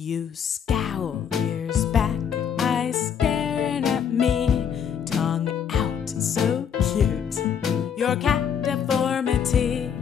You scowl, ears back, eyes staring at me, tongue out, so cute. Your cat deformity.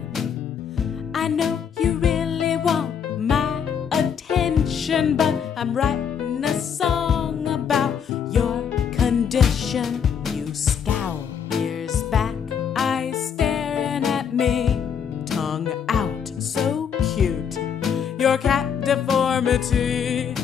I know you really want my attention, but I'm writing a song about your condition. You scowl, ears back, eyes staring at me, tongue out, so cute. Your cat deformity.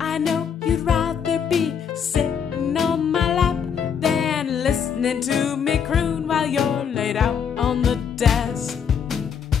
I know you'd rather be sitting on my lap than listening to me croon while you're laid out on the desk.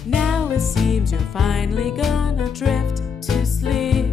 Now it seems you're finally gonna drift to sleep.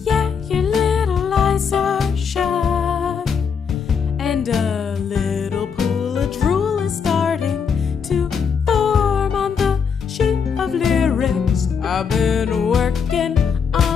Yeah, your little eyes are shut, and a I've been working on.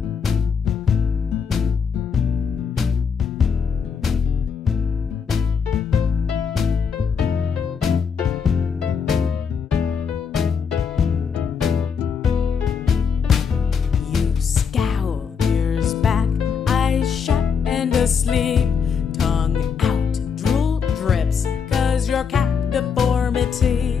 Deformity.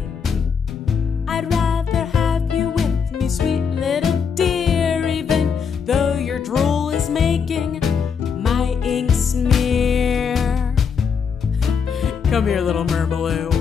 I'd rather have you with me, sweet little dear, even though your drool is making my ink smear. Come here, little Murmaloo.